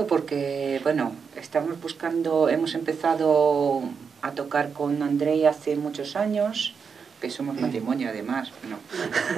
Complicado porque, bueno, estamos buscando, hemos empezado a tocar con Andrei hace muchos años, que somos mm. matrimonio además, no.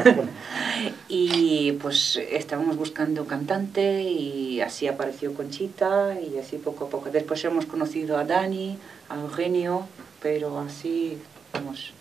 y pues estábamos buscando cantante y así apareció Conchita y así poco a poco. Después hemos conocido a Dani, a Eugenio, pero así vamos.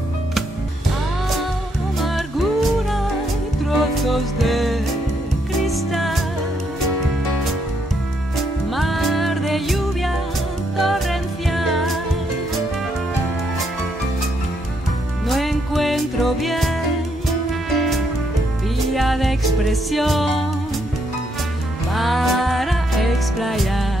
Para explayar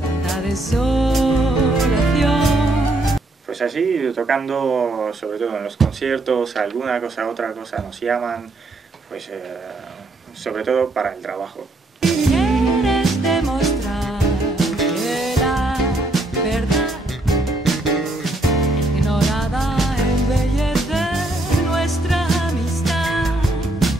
tanta desolación. Pues así, tocando sobre todo en los conciertos, alguna cosa, otra cosa nos llaman, pues eh, sobre todo para el trabajo.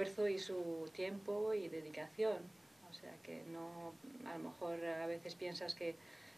Esfuerzo y su tiempo y dedicación. O sea que no, a lo mejor a veces piensas que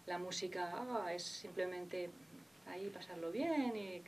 la música ah, es simplemente ahí pasarlo bien y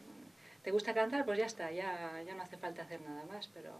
te gusta cantar, pues ya está, ya, ya no hace falta hacer nada más, pero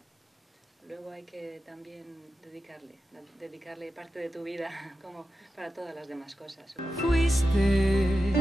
luego hay que también dedicarle, dedicarle parte de tu vida como para todas las demás cosas. Fuiste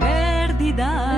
pérdida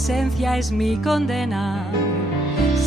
ausencia es mi condena.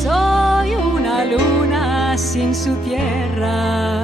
Soy una luna sin su tierra.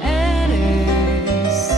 Eres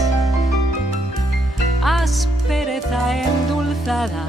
aspereza endulzada.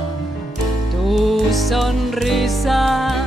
Tu sonrisa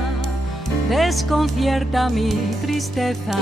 desconcierta mi tristeza.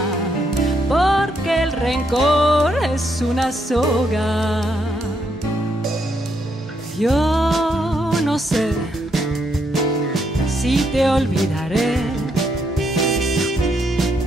Porque el rencor es una soga. Yo si te olvidaré.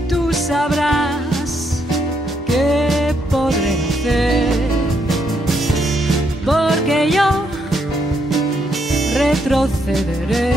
Tú sabrás qué podré hacer, porque yo retrocederé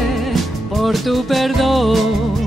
por tu perdón.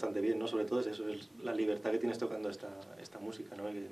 Bastante bien, ¿no? Sobre todo es eso, es la libertad que tienes tocando esta, esta música, ¿no? Que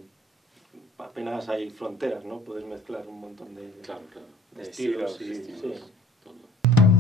apenas hay fronteras, ¿no? Puedes mezclar un montón de, claro, claro. de estilos, y, estilos sí. todo.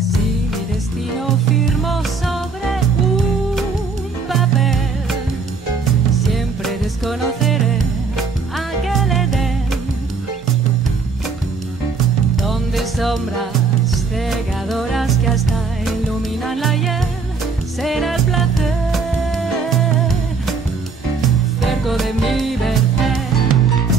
Si mi destino firmo sobre un papel, siempre desconoceré aquel Edén donde sombras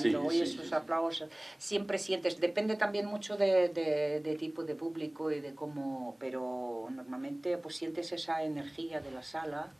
cuando Sí, oyes sí, sus sí. aplausos, siempre sientes, depende también mucho de, de- de tipo de público y de cómo, pero normalmente pues sientes esa energía de la sala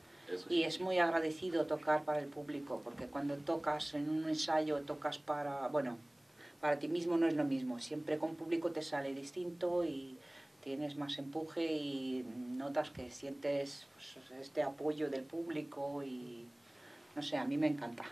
y es muy agradecido tocar para el público, porque cuando tocas en un ensayo, tocas para, bueno, para ti mismo no es lo mismo, siempre con público te sale distinto y tienes más empuje y notas que sientes pues, este apoyo del público y no sé, a mí me encanta.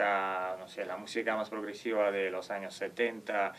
Hasta, no sé, la música más progresiva de los años 70,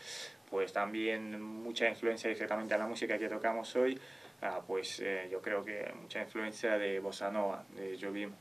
pues también mucha influencia directamente a la música que tocamos hoy, ah, pues eh, yo creo que mucha influencia de Bossa Nova, de Jobim,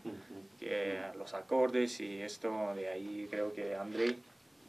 que los acordes y esto, de ahí creo que Andrei,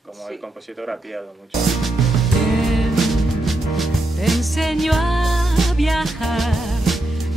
como Sí. el compositor, ha pillado mucho. ¿Quién te enseñó a viajar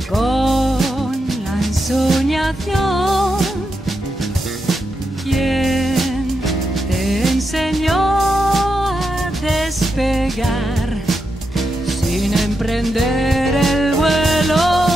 con la ensoñación? Emprender el vuelo?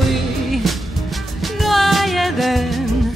Uy, no hay Edén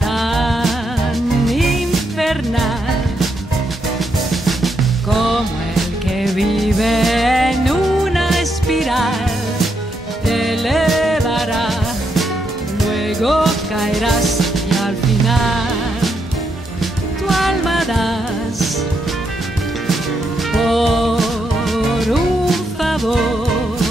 tan infernal como el que vive en una espiral. Te elevará, luego caerás y al final tu alma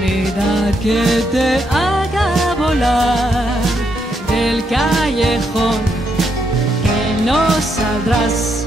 otra unidad que te haga volar del callejón que no saldrás